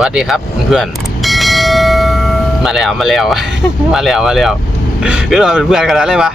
วัสดีครับเพื่อนๆมาแล้วมาแล้ว มาแล้วมาแล้วคือเราเป็นเพื่อนกันแล้วเลยวะ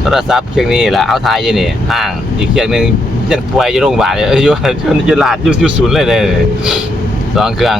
โทรศัพท์เครื่องนี้แหละเอาทายยู่นี่ห่าง อีกเครื่องหนึ่งยังป่วยอยู่โรงพยาบาลเลยเอ้ยอยู่อยู่ลาดอยู่อยู่ศูนย์เลยเลยสองเครื่อง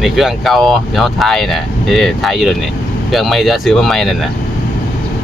นี่เครื่องเก่าที่เขาทายน่ะที่ทายอยู่เลยนี่เครื่องไม่จะซื้อมาใหม่นั่นน่ะ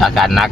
อาการนัก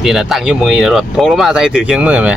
ที่น่ะตั้งยู่มือนี่นะรถตกลงมาใส่ถือเครื่องมือไหม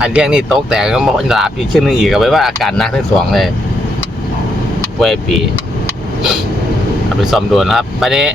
อันเรียกนี่ตกแต่ก็บอกหลาบอีกชื่อนึงอีกเอาไว้ว่าอาการนักทั้งสองเลยป่วยปีเอาไปซ่อมด่วนครับบัดนี้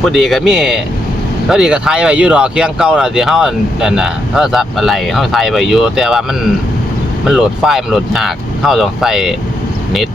พูดดีกับมีก็ดีกับไทยไปยู่ดอกเคียงเก่าแล้วที่เฮานั่นน่ะโทรศัพท์อะไรเฮาไทยไปอยู่แต่ว่ามันมันโหลดไฟล์มันโหลดยากเฮาต้องใส่เน็ต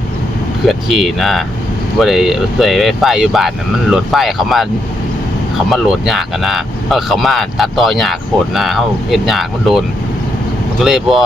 เคลื่อนที่นะบ่ได้ใส่ไวไฟอยู่บ้านมันโหลดไฟล์เขามา เขามาโหลดยากอะนะเออเขามาตัดต่อยากโคตรนะเขาเห็นยากมันโดนมันก็เลยบ่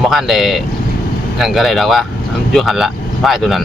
บ่คันได้นั่นก็ได้ดอกว่าอยู่หันละไฟล์ตัวนั้น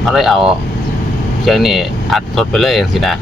เขาเลยเอาเสียงนี่อัดสดไปเลยจังซี่นะ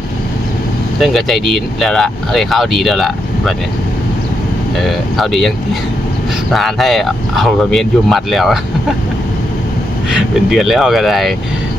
ซึ่งก็ใจดีแล้วล่ะเขาเลยเข้าดีแล้วล่ะบัดนี้เออเข้าดียังทหารไทยเอากระเมียนยู่มัดแล้ว เป็นเดือนแล้วก็ได้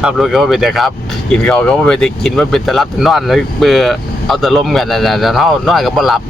ขับรถก็ว่าเป็นแต่ครับ กินเขาก็ว่าเป็นแต่กินว่าเป็นแต่รับนอนเลยเบื่อเอาแต่ลมกันนะนะเท่านอนก็บ่หลับ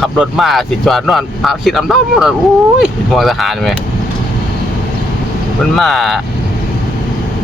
ขับรถมาสิจอดนอนอาคิดอำด้อมหมดอุ้ยห่วงทหารไหมมันมา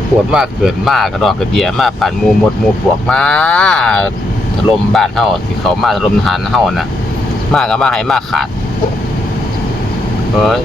ปวดมากเกินมากกระดอกกระเดียมาปั่นมูหมดมูปวกมาถล่มบ้านเฮาที่เขามาถล่มทหารเฮานะมากก็มาให้มากขาดเอ้ย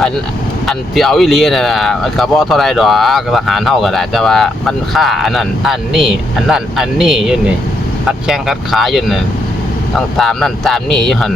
อัน อันที่เอาวิลีน่ะนะมันก็บ่เท่าไรดอกทหารเฮาก็ได้แต่ว่ามันค่าอันนั้นอันนี้ อันนั้น อันนี้อยู่นี่คัดแข้งคัดขาอยู่นี่ต้องตามนั่นตามนี่อยู่หั่น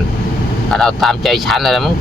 อันเอาตามใจฉันอะไรมึง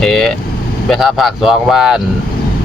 เอ๊ะไปทับภาคสองบ้าน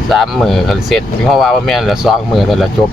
สามมือกันเสร็จเพราะว่าว่าแม่นละสองมือแต่ละจบ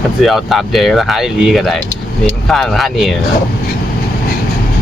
กันสิเอาตามใจทหารอีลีก็ได้นี่มันค่าค่านี่นะ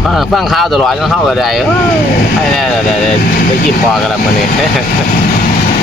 ฟังฟังข่าวตลอดจนเข้าก็ได้ให้แน่เลยได้ได้ได้ยิ้มพอกันละมื้อนี้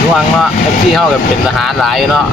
ร่วงเนาะ FC เฮาก็เป็นทหารหลายเนาะ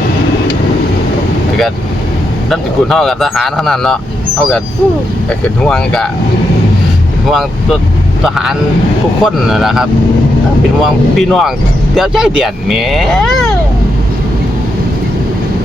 แต่ก็นำสกุลเฮากับทหารเท่านั้นเนาะเฮาก็ก็ขึ้นห่วงกะห่วงตัวทหารทุกคนนะครับ เป็นห่วงพี่น้องเตียวใจเดียนแหม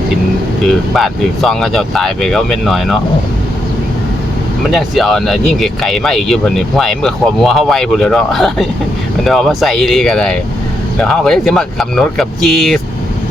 กินถือบ้านถือซองก็จ้าตายไปก็เป็นหน่อยเนาะ มันยังเสิเอาน่ะยิ่งไกลๆมาอีกอยู่เพิ่นนี่ห้วยเมื่อความหัวเฮาไวพุ่นแหล้วเนาะ มันเอามาใส่อีหลีก็ได้แล้วเฮาก็ยังสิมากำหนดกับจี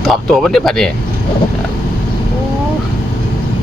ตอบตัวมันได้บัดนี้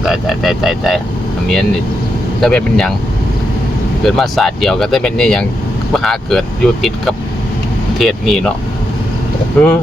ตายตายตายตายตายเมียนนี่จะเป็นหยัง เกิดมาศาสตร์เดียวก็จะเป็นนี่หยังมหาเกิดอยู่ติดกับเทศนี้เนาะเออ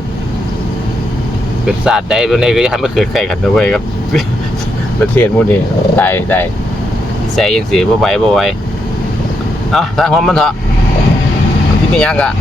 เกิดศาสตร์ใดบนนี้ก็ยังไม่เกิดใครกันนะเว้ยครับ ประเทศมู่นี้ตายตายแสยังเสียบ่ไหวบ่ไหวเนาะถ้าผมมันเถอะที่มีหยังกะ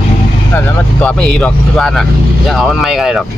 นั่นแล้วมันตอบไม่อีกดอกที่บ้านน่ะยังเอามันไม่กันเลยดอก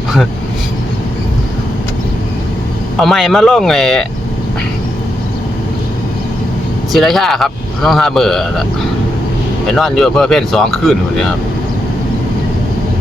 เอาไม้มาล่องไอ้ศิราชาครับ น้องฮาเบอร์น่ะไปนอนอยู่เพื่อเพ่นสองคืนคนนี้ครับ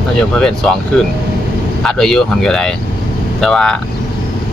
นอนอยู่เพื่อเพ่นสองคืนอัดไว้อยู่คนก็ได้แต่ว่า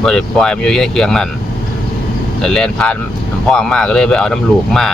บ่ได้ปล่อยมันอยู่ในเครื่องนั่น แต่แลนพานน้ำพ่องมากก็เลยไปเอาน้ำลูกมา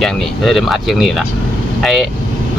อย่างนี้ก็เลยเดี๋ยวมาอัดอย่างนี้ล่ะไอ้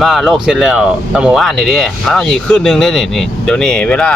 มาโลกเสร็จแล้วตั้งเมื่านนี่ดิมาเอาอีกคืนหนึ่งได้นี่นี่เดี๋ยวนี้เวลา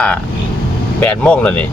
แปดโมงแล้วนี่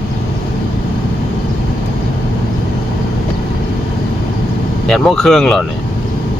แปดโมงครึ่งแล้วนี่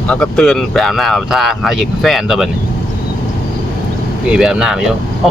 แล้วก็ตื่นไปอาบน้ำอาบท่าหาหยิกแฟนตัวบัดนี้พี่ไปอาบน้ำอยู่โอ้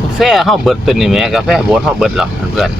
กาแฟห้าเบิดตัวนี่แม่กาแฟโบนห้าเบิดหรอเพื่อน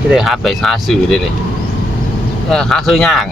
ที่ได้หาไปหาซื้อเลยนี่เออหาซื้อยาก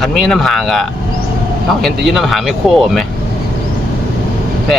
อันมีน้ำหางอะเราเห็นแต่ยืนน้ำหางไม่โค้ไหมแฟ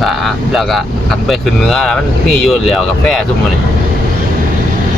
ก็แล้วก็ขันไปขึ้นเนื้อแล้วมันมีอยู่แล้วกาแฟทุกมื้อนี่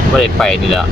ไม่ได้ไปนี่แหละ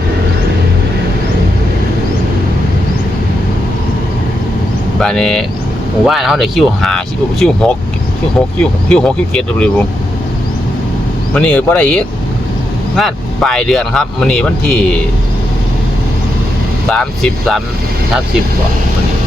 บานนี้หมู่บ้านเขาได้คิวหาคิวคิวหกคิวหกคิวคิวหกคิวเจ็ดเลยผมมันนี่บ่ได้อีก งานปลายเดือนครับมันนี้วันที่สามสิบสามสามสิบกว่าวันนี้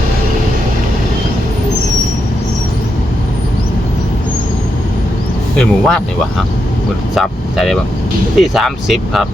เอ้ยหมู่บ้านนี่วะฮะมันซับใจได้บ้างที่สามสิบครับ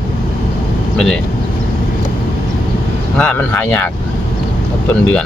มันนี่งานมันหายากต้นเดือน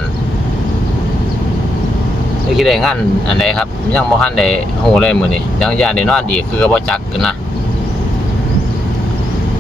นี่คิดได้งานอันใดครับ ยังบ่ทันได้ฮู้เลยมื้อนี้ยังย่านได้นอนดีคือก็บ่จักกันนะ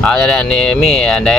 เอาจะได้อันนี้มีอันใด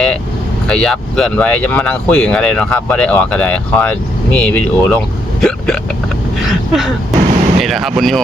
ขยับเคลื่อนไหวจะมานั่งคุยกันก็ได้เนาะครับบ่ได้ออกก็ได้คอยมีวิดีโอลง นี่แหละครับบุญโย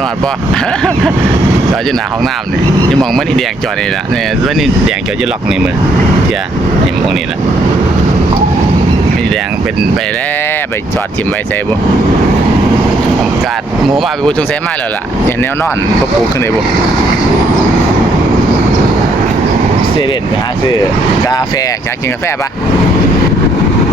นอดปะจอดอยู่หน้าห้องน้ำนี่อยังมองมันนี่แดงจอดนี่แหละเนี่ยแล้วนี่แดงจอดอยู่ล็อกนี่มือเทียนี่มองนี่แหละนี่แดงเป็นไปแล้วไปจอดทิมไปใส่บุผมกาดหมูมาไปบูชงแซมมาแล้วล่ะเห็นแนวนอนก็ปลูกขึ้นเลยบุ เซเว่นไปหาซื้อกาแฟอยากกินกาแฟปะ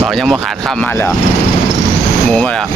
เรายังบ่ขาดข้ามมาแล้ว หมูมาแล้ว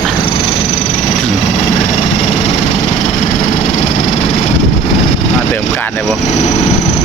มาเติมการเลยบ่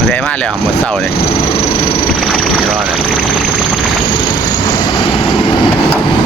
ใส่มาแล้วหมดเศร้าเลยรอดเลย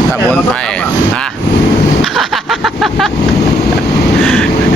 สมุนไพรฮะ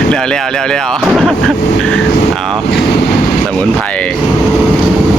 เร็วเร็วเร็วเร็วเอา สมุนไพร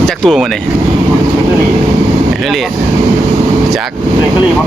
จักตัวมันนี่เฮ้ยลี่จักเลยก็รีบว่า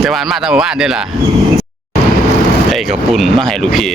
แต่วานมาตั้งแต่ว่านนี่ล่ะไอ้กับปุ่นมาให้ลูกพี่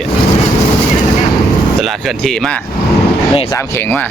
ตลาดเคลื่อนที่มาไม่สามเข่งมา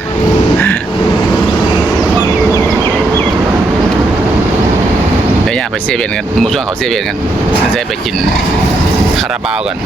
เดี๋ยวย่าไปเซเว่นกันหมูช่วงเขาเซเว่นกันจะได้ไปกินคาราบาวกัน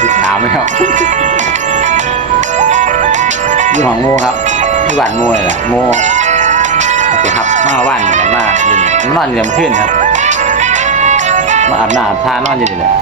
ที่ถามไหมครับ นี่ของโมครับที่บ้านโมเลยแหละโมโอเคครับ มาว่านเนี่ยมาอยู่นี่มานอนอยู่เมื่อคืนครับ มาอาบน้ำอาบท่านอนอยู่นี่แหละ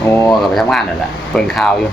โอ้กับไปทำงานนั่นแหละเปิดข่าวอยู่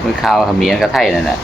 เปิดข่าวเขมิ้นกับไทยนั่นแหละ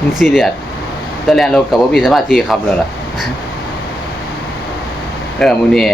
มันซีเรียสตะแลนรถกับว่ามีสมาธิครับเลยล่ะเออมูนี่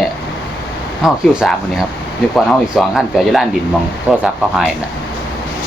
ห้าคิวสามคนนี้ครับอยู่ก่อนห้องอีกสองขั้นจอดอยู่ล้านดินมองโทรศัพท์เขาหายนะ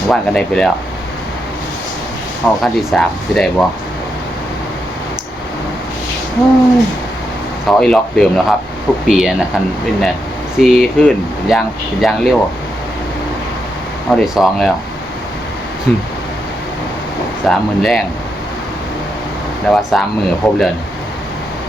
ว่านกันได้ไปแล้วห้องขั้นที่สามสิได้บ่เฮ้ย เขาไอ้ล็อกเดิมแล้วครับ ทุกปีนะคันเป็นเนี่ยซีขึ้นเป็นยางเป็นยางเร็วเอาได้สองแล้วสามหมื่นแรงแต่ว่าสามหมื่นครบเดือน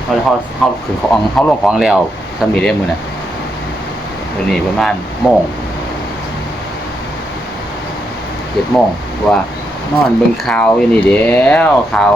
เขาเขาเขาขึ้นของเขาลงของแล้วสมีได้มือน่ะเดี๋ยวนี้ประมาณโมงเจ็ดโมงว่านอนเบิ่งข่าวอยู่นี่เดียวข่าว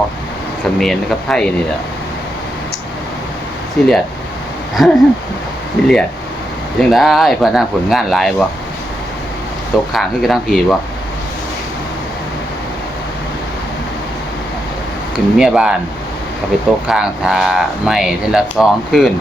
เขมรกับไทยนี่แหละ ซีเรียสซีเรียสยังได้เพื่อนทางผลงานหลายบ่ตกข้างขึ้นกระทั่งผีบ่ขึ้นเมียบ้านก็ไปโต๊ะข้างทาไม่ทีละสองคืน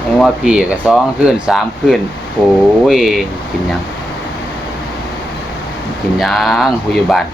ไม่ว่าพี่ก็สองคืนสามคืนโอ้ยกินยังกินยังผู้อยู่บ้าน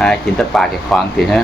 อ่ากินตะปากแกควางสิฮะ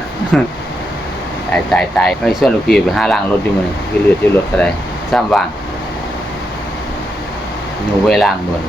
ตายตายตายไม่ส่วนลูกพี่ไปห้าล่างรถอยู่มันคือเลือดอยู่รถอะไรซ้ำว่างหนูเวล่างด่วน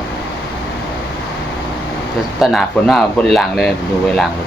ตหนาฝนหน้าบริลังเลยดูเวลางเลย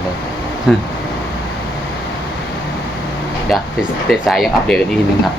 เดี๋ยวเตเตสายยังอัปเดตกันอีกทีนึงครับ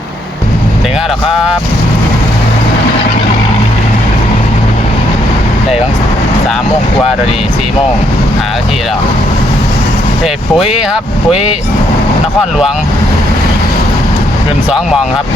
เด็กอะหรอครับได้บางสามโมงกว่าเดี๋ยวนี้สี่โมงหานาทีแล้วเทปุ๋ยครับ ปุ๋ย นครหลวง ขึ้นสองมองครับ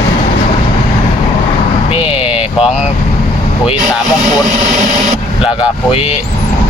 มีของปุ๋ยสามมงกุฎแล้วก็ปุ๋ย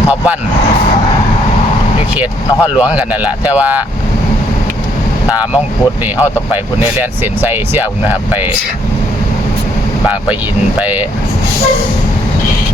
ท็อปวันอยู่เขตนครหลวงกันนั่นแหละแต่ว่าตามมงกุฎนี่เขาต้อไปคุณในแลนเส้นไซเสียคุณนะครับ ไปบางไปะอินไป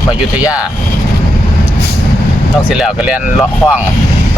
มายุทธยาต้องเสิแล้วก็เรียนเลาะห้องไป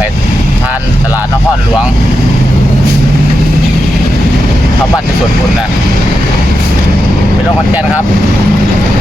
ทานตลาดนครหลวง เขาบ้านที่สวนคุณนะไปลงคอนแกนครับ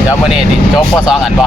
เดี๋ยวมื่อนี้ดิจบปสองอันบ่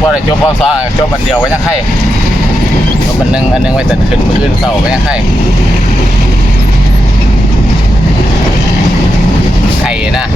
ว่าได้จบปสองจบอันเดียวก็ยังไข่จบอันหนึงอันหนึงไว้แต่ขึ้นมืออื่นเสาร์ก็ยังไข่ไข่นะ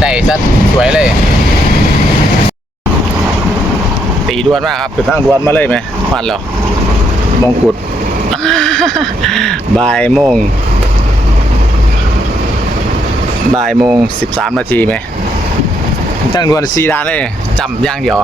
ได้ซะสวยเลย ตีดวนมากครับคือตั้งดวนมาเลยไหมฟันเหรอมงกุฎบ่ายโมง บ่ายโมงสิบสามนาทีไหมตั้งดวนซีดานเลยจำย่างเดียว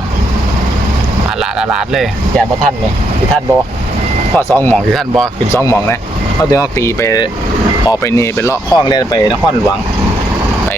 อาลาดอาลาดเลยแกนบ่ท่านไหมที่ท่านบอพ่อสองหมองที่ท่านบอขึ้นสองหมองนะเขาเดินเขาตีไปออกไปนี่ไปเลาะคล้องเล่นไปนครหลวงไป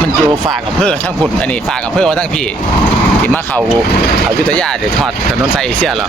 มันอยู่ฝากกับเพื่อทั้งพุ่นอันนี้ฝากกับเพื่อว่าทั้งพี่ที่มาเขาเอายุทธยาเดี๋ยวทอดถนนไซเอเชียเหรอ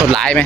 รถหลายไหม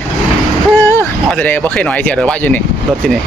เออพอแสดงว่าเคยหน่อยเสียหรือว่าอยู่นี่รถที่นี่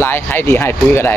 หลายขายดีให้ปุ๋ยก็ได้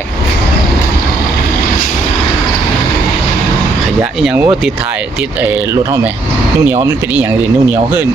ขยะอีหยังว่าติดถ่ายติดเอ่อรถเท่าไหมนิ้วเหนียวมันเป็นอีหยังดินิ้วเหนียวขึ้น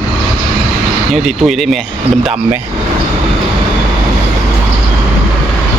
นิ้วติดตุ้ยได้ไหมมันดำไหม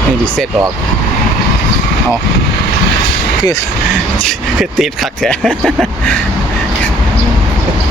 นี่ดิเซตออกเอาคือคือติดคักแท้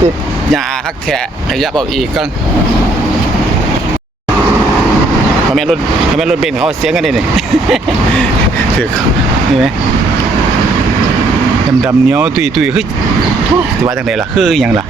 ติดหยาคักแท้ขยับอกอีกก็ทำ ไมนรถทำไมนรถเบนซ์เขาเสียงกันได้นี่ถือนี่ไหมดำดำๆเหนียวตุยตุยคือจะว่าจังไดล่ะคืออหย่างล่ะ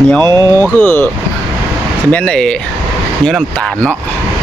เหนียวคือซีเมนต์ไอ้เหนียวน้ำตาลเนาะ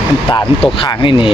น้ำตาลมันตกค้างนี่นี่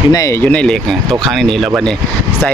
อยู่ในอยู่ในเหล็กอะตกค้างนี่นี่แล้ววันนี้ใส่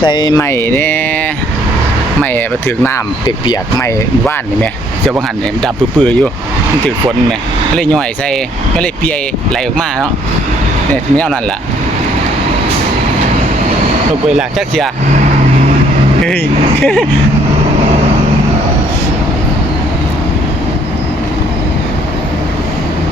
ใส่ไม้เนี่ย ไม้มาถึงน้ำเปียกๆไม้ว่านนี่แหมเจ้าบังหันเนี่ยดำปื้อๆอยู่มันถึงฝนแหมก็เลยย่อยใส่ก็เลยเปียไหลออกมาเนาะเนี่ยแนวนั้นล่ะลงไปหลักจักเชียเฮ้ย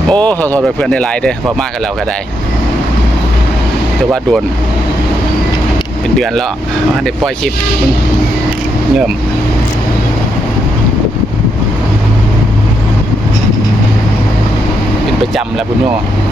โอ้ขอโทษไปเพื่อนในไลน์เด้อพอมากกันแล้วก็ได้แต่ว่าโดนเป็นเดือนแล้วเด็ปล่อยคลิปมัน เงื่อมเป็นประจำแล้วบุญโย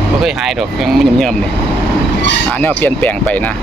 ไม่เคยหายดอกยังไม่เงื่อมๆนี่ยอ่าแนวเปลี่ยนแปลงไปนะ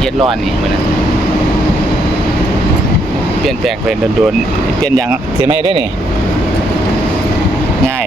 เย็ดร้อนนี่มันนะเปลี่ยนแปลงไปโดนๆเปลี่ยนอย่างเสียไหมได้นี่ง่าย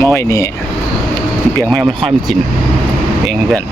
มาไว้นี่เปียงไม่เอาไม่ค่อยมันกินเองเพื่อน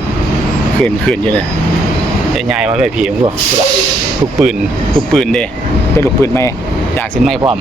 ขืนขืนอยู่เลย ไอ้ง่ายมาไปผีของพวกพวกอะลูกปืนลูกปืนเด้เป็นลูกปืนไหมอยากสินไม่พร้อม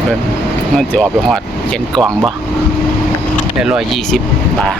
เพิ่นมันจะออกไปหอดเขียนกล่องบ่ได้ร้อยยี่สิบบาท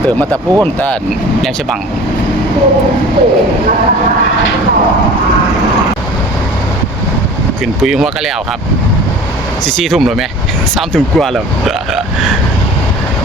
เติมมาตะพูนตะแหลมฉบังขึ้นปุยหัวก็แล้วครับซีซีทุ่มเลยไหมสามทุ่มกว่าแล้ว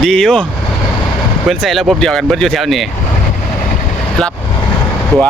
ดีอยู่เพิ่นใส่ระบบเดียวกันเบิดอยู่แถวนี้ รับตัว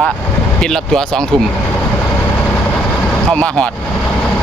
ปิดรับตัวสองทุ่มเข้ามาหอด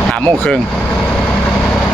หาโมงครึ่ง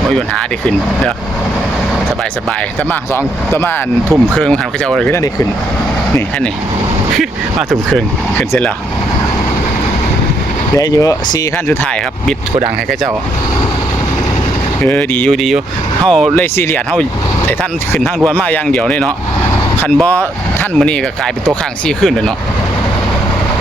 ไม่มีปัญหาได้ขึ้นเด้อสบายสบายแต่มาสองแต่มาทุ่มครึ่งหันเขาจะเอาอะไรก็ได้ขึ้น นี่แค่นี้มาทุ่มครึ่งขึ้นเสร็จแล้วเหลือเยอะสี่ขั้นสุดท้ายครับ บิดโกดังให้กับเจ้าเออดีอยู่ดีอยู่เฮาเลยซีเรียสเฮา ไอ้ท่านขึ้นทางด่วนมาอย่างเดียวนี่เนาะคันบ่ท่านมื้อนี้ก็กลายเป็นตัวข้างซี่ขึ้นเลยเนาะ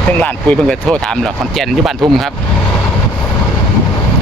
เพิ่งร้านปุ๋ยเพิ่นก็โทรถามแล้วขอนแกนอยู่บ้านทุ่มครับ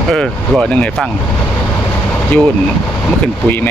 เออรอหนึงให้ฟังยุ่นเมื่อขึ้นปุ๋ยไหม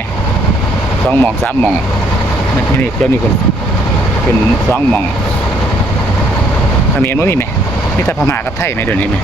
สองหมองสามหมองมันนี่เดี๋ยวนี้คนขึ้นสองหมองเขมรบ่มีไหมมีแต่พม่ากับไทยไหมเดี๋ยวนี้ไหม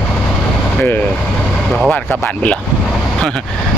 เออเพราะว่ากระบานไปเหรอ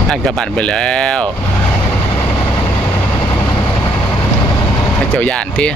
นั่นกระบานไปแล้ว เจ้าย่านที่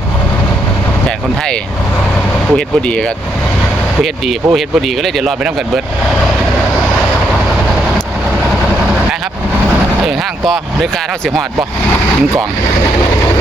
แทนคนไทยผู้เฮ็ดบ่ดีก็ผู้เฮ็ดดี ผู้เฮ็ดบ่ดีก็เลยเดือดร้อไปนํกันเบิดนะครับเออห้างต่อโดยการเฮาสิฮอดบ่หินกล่อง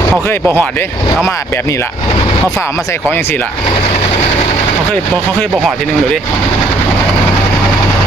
เฮาเคยบ่ฮอดเด้เอามาแบบนี้ละเฮาฝ่ามาใส่ของจังซี่ละเฮาเคยเขาเคยบ่ฮอดทีนึงเดี๋ยวดิ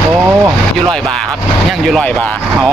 โอ้ยู่ร้อยบาครับยังยู่ร้อยบาอ๋อ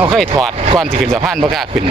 เขาเคยถอดก่อนสิขึ้นสะพานบ่กล้าขึ้น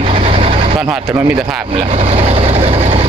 ก่อนฮอดถนนมิตรภาพนี่แหละ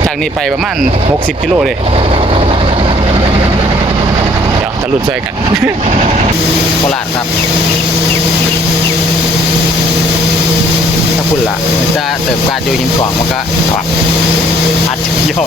จากนี้ไปประมาณ 60 กิโลเลยเดี๋ยวตะลุดใจกันโคราชครับถ้าคุณล่ะจะเติมการโยหินกล่องมันก็ถอดอัดเดียว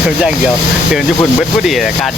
เติมอย่างเดียวเตือนญี่ปุ่นเบิดพอดีเลยการ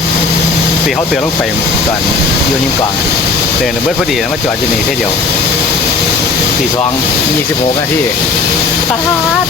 สีเขาเตือนลงไปตอนโยหินกล่องเตือนเบิดพอดีแล้วมาจอดอยู่นี่แค่เดียว สี่สองยี่สิบหกนาทีปาด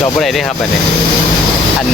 จอดบ่ได้เด้ครับอันนี้ อัน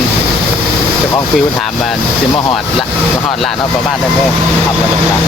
เจ้าของคุยคนถามมาสิมาหอดละมาหอดร้านเอาประมาณนั้นเลยขับมาตรงกลาง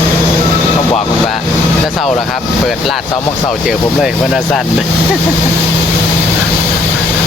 เขาบอกผมว่าจะเศร้าแล้วครับ เปิดร้านสองโมงเศร้าเจอผมเลยวันนั้นสั้น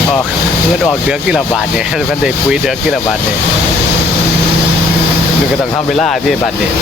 ออกเงินออกเดือนกี่ละบาทเนี่ยมันได้ปุ๋ยเดือนกี่ละบาทเนี่ยดูก็ต้องทำเวลาที่บัตรเนี่ย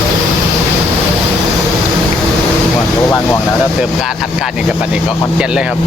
ง่วงก็วางง่วงแล้วแล้วเติมการอัดการนี่กับบัตรนี่ก็คอนเจนเลยครับ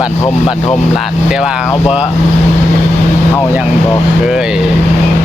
บันทมบันทมร้านแต่ว่าเขาเบอเฮายังบ่เคย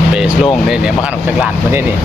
เบสลงได้เนี่ยมาขนมจากรานมาได้นี่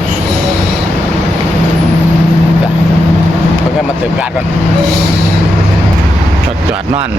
จ้ะเพิ่งมาเติมการก่อนจอดจอดนอน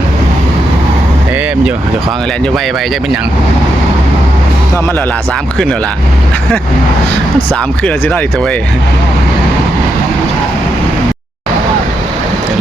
เอ็มอยู่เจ้าของแลนด์อยู่ไวไวจะเป็นหยังก็มันและละสามขึ้นแล้วล่ะมันสามขึ้นแล้วสิได้อีกตัวเว้ย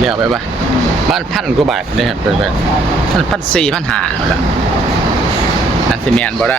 เดียวไปปะบ้านพันกว่าบาทนี่ครับเป็นไปพันพันสี่พันห้าเอาละนั่นสิแมนบ่ได้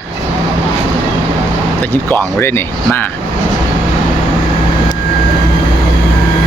จะกินกล่องบ่ได้นี่มา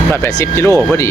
ร้อยแปดสิบกิโลพอดี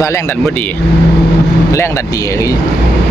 ว่าแรงดันพอดี แรงดันดี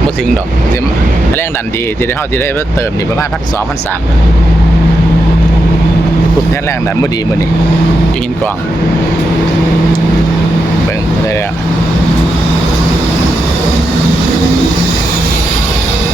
บ่ถึงดอกแรงดันดีจะได้เฮาสิได้เติมนี่ประมาณ1,200 1,300คุณแค่แรงดันบ่ดีมือนี้อยู่หินกอง เบิ่งได้แล้ว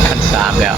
พันสามแล้ว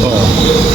โอ้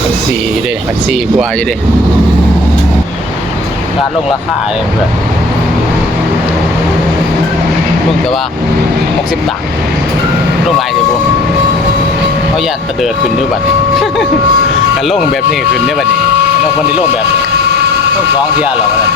พันสี่อยู่เด้พันสี่กว่าอยู่เด้การลงราคาเลยเพื่อนเพิ่งแต่ว่า60ตังค์ลงหลายเถอะพวกเขาญาติตะเดิดขึ้นด้วยบัดนี้กันลงแบบนี้ขึ้นด้วยบัดนี้แล้วคนที่ลงแบบนี้ต้องสองเที่ยหรอกนะ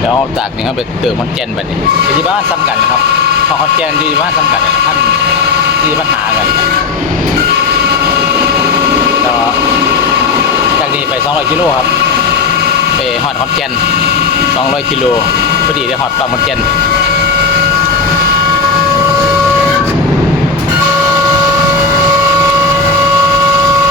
แล้วเอาจากนี้เขาไปเติมคอนเจนไปนี่ที่บ้านซ้ำกันนะครับพอคอนเจนที่บ้านซ้ำกันท่านที่ปัญหากันแล้วจากนี้ไป 200กิโลครับไปหอดฮอตแกน200กิโลพอดีได้หอดปั๊มฮอตแกน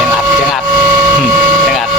ยังอัดยังอัดหึยังอัด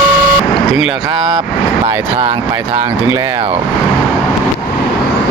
ถึงแล้วครับปลายทางปลายทางถึงแล้ว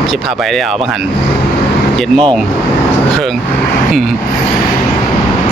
คลิปพาไปแล้วบางหันเจ็ดโมงเคิง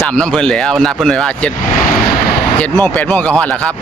จำน้ำเพิ่นแล้วนับเพิ่นไว้ว่าเจ็ดเจ็ดโมงแปดโมงก็ฮอดแล้วครับ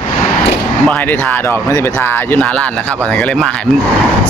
บ่ให้ได้ทาดอกไม่ได้ไปทาอยู่หน้าร้านนะครับอันนั้นก็เลยมาให้มัน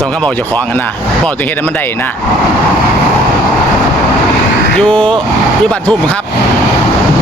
ส่งคำบอกเจ้าของกันนะบอกถึงเฮ็ดให้มันได้นะอยู่อยู่บ้านทุ่มครับ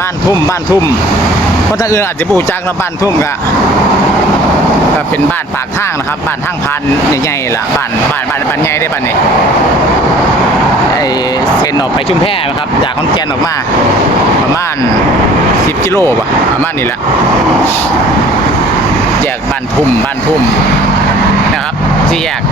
บ้านทุ่มบ้านทุ่มคนทางอื่นอาจจะบูจักนะบ้านทุ่มก็ เป็นบ้านปากทางนะครับบ้านทางพันใหญ่ๆล่ะบ้านบ้านบ้านบ้านใหญ่ได้บ้านนี้ไอ้เส้นออกไปชุมแพนะครับ จากขอนแก่นออกมา ประมาณ10กิโลป่ะประมาณนี้แหละแยกบ้านทุ่มบ้านทุ่มนะครับสี่แยก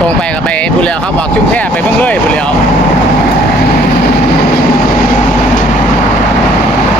ตรงไปก็ไปพูดแล้วครับออกชุมแพไปเพิ่งเลยพูดแล้ว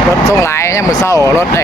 รถส่งหลายยังมือเศร้ารถเอ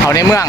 เขาในเมือง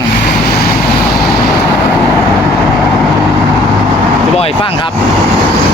จะ บ่อกให้ฟังครับ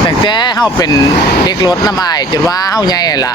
แต่แต่เฮาเป็นเด็กรถน้ำอายจนว่าเฮาใหญ่ล่ะ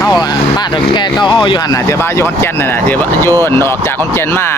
เฮาบ้านแก่เก่าเฮาอยู่หั่นน่ะเดี๋ยวบ้านอยู่ขอนแก่นน่ะนะเดี๋ยวว่าโยนออกจากขอนแก่นมา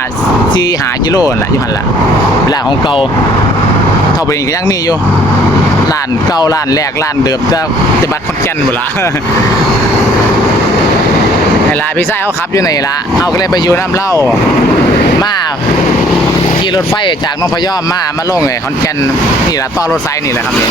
4 5กิโลน่ะอยู่หั่นล่ะเวลาของเก่าเท่าไปนี่ก็ยังมีอยู่ร้านเก่าร้านแรกร้านเดิมจะจะบัดขอนแก่นหมดละไอ้ลาพี่ชายเขาขับอยู่ไหนละเอาก็เลยไปอยู่น้ำเล่ามา ขี่รถไฟจากนองพยอมมามาลงไอ้ขอนแก่นนี่แหละต่อรถไซนี่แหละครับนี่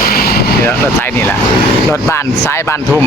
นี่รถไซนี่แหละรถบ้านซ้ายบ้านทุ่ม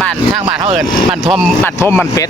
บ้านข้างบ้านเขาเอิญบ้านทมบ้านทมมันเป็ด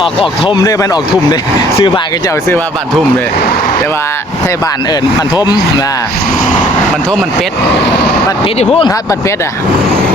ออกออกทมเลยมันออกทุ่มเลยซื้อบ้านก็เจ้าซื้อว่าบ้านทุ่มเลย แต่ว่าไทยบ้านเอิญบ้านทมนะบ้านทมมันเป็ดบ้านเป็ดที่พูดครับบ้านเป็ดอะ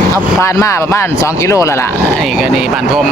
เอาผ่านมาประมาณ2กิโลแล้วล่ะนี่ก็นี่บ้านทม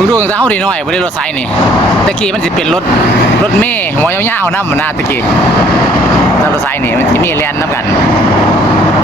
มึงดูตั้งแต่เฮาได้น้อยบ่ได้รถไซนี่ตะกี้มันสิเป็นรถรถเมล์หัวยาวๆนำหน้าตะกี้แต่รถไซนี่มันสิมีแล่นนํกัน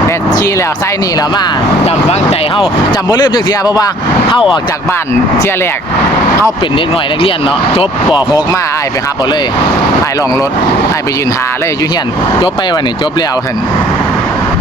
แม่นขี่แล้วไซนี่แล้วมาจำฝังใจเฮาจำบ่ลืมจักเทียเพราะว่าเฮาออกจากบ้านเทียแรกเฮาเป็นเด็กน้อยนักเรียนเนาะจบป .6 มาอ้ายไปหับเอาเลยอ้ายลองรถอ้ายไปยืนหาเลยอยู่เฮียนจบไปวันนี้จบแล้วหั่น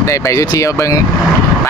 ได้ไปสุทีเบิ่งไป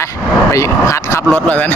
ไปหัดขับรถว่าซั่น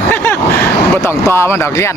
บ่ต้องต่อมันดอกเรียน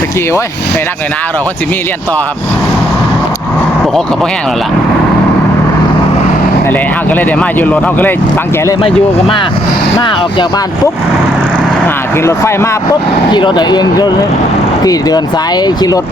ตะกี้โอ้ยในนักในนาเราก็สิมีเรียนต่อครับพวกเขากับพวกแห้งแล้วล่ะนั่นแหละเขาก็เลยได้มาอยู่รถเขาก็เลยตั้งใจเลยมาอยู่กันมามาออกจากบ้านปุ๊บอ่าขึ้นรถไฟมาปุ๊บขี่รถเดินเองที่เดินซ้ายขี่รถ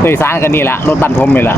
โดยสารกันนี่แหละรถบันทมนี่แหละ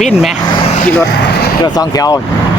วินไหมขี่รถรือสองแถว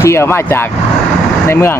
ขี่ออกมาจาก ในเมือง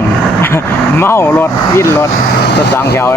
เมารถวินรถรถสองแถว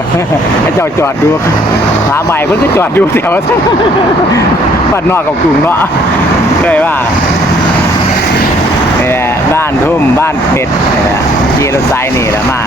ไอ้เจ้าจอดดูหาใหม่เพิ่นก็จอดดูแถวบ้านอกกับกรุงเนาะเคยว่าเนี่ยบ้านทุ่มบ้านเป็ดเนี่ยขี่รถไซนี่แหละมา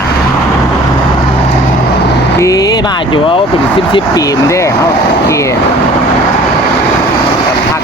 ขี่มาอยู่เอาเป็นสิบสิบปีมันเด้เขาขี่พัก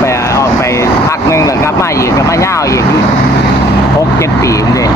ไปออกไปพักหนึ่งแล้วกลับมาอีกกลับมาเย่าอีก หกเจ็ดปีมันเด้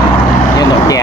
ยังหนกแก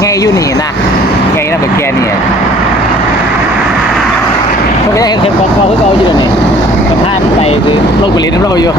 ไงอยู่นี่นะไงนะเป็นแกนี่มันก็ได้เห็นของเขาคือเขาอยู่นี่สะพานไปคือโลกบริณเราอยู่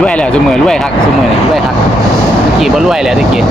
รวยแล้วสมือรวยครับสมือนี่รวยครับตะกี้บ่รวยแล้วตะกี้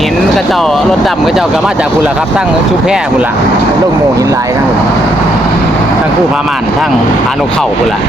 หินกระเจ้ารถดำกระเจ้าก็มาจากพุ่นละครับทั้งชุบแพร่พุ่นละลูกโมหินลายทั้งพุ่น ทั้งคู่พามานทั้งพานกเข้าพุ่นละ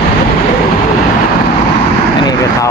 อันนี้คือเขา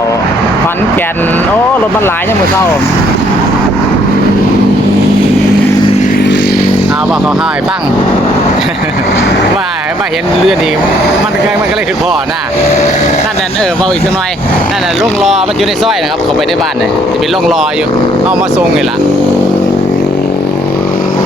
ฟันแกนโอ้รถมันหลายยังมือเข้าเอาบอกเขาหายตั้งว่ามาเห็นเรือนอีกมันก็มันก็เลยคือพ่อหน้านั่นนั่นเออเบาอีกสักหน่อยนั่นน่ะลงรอมันอยู่ในซอยนะครับเขาไปในบ้านเนี่ยจะเป็นลงรออยู่เอามาทรงนี่ล่ะ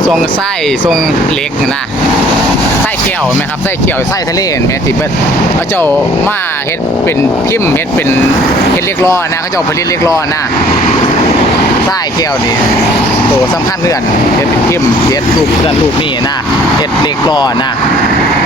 ทรงไส้ทรงเหล็กนะ ไส้แก้วไหมครับไส้แก้วไส้ทะเลเห็นไหมติเบิ้ลเขาเจ้ามาเฮ็ดเป็นพิมพ์เฮ็ดเป็นเฮ็ดเล็กล้อนะเขาเจ้าผลิตเล็กล้อนะใต้แก้วนี่โตสำคัญเนื่อนเฮ็ดเป็นพิมพ์เฮ็ดรูปนั่นรูปนี่นะเฮ็ดเล็กล้อนะ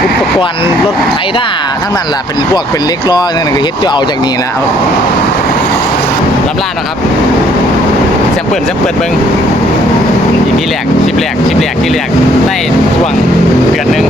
อุปกรณ์รถไถนาทั้งนั้นล่ะเป็นพวกเป็นเล็กล้อนั่นก็เฮ็ดจะเอาจากนี่นะลำล่านะครับแซมเปิลแซมเปิลเบิง อีพีแรกคลิปแรกคลิปแรกคลิปแรกได้ช่วงเดือนหนึง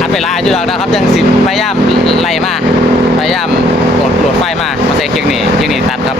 อัดไปหลายอยู่แล้วนะครับยังสิพยายามไล่มาพยายามกดโหลดไฟล์มามาใส่เกียงนี่เกียงนี่ตัดครับ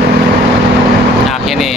อ่าเกียงนี่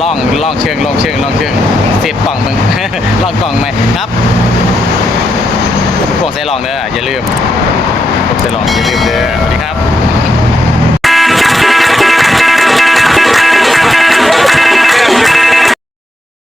ล่องล่องเชิงล่องเชิงล่องเชิงเสียบกล่องมึงล่องกล่องไหมครับพวกใส่ลองเด้ออย่าลืมพวกใส่ลองอย่าลืมเด้อสวัสดีครับ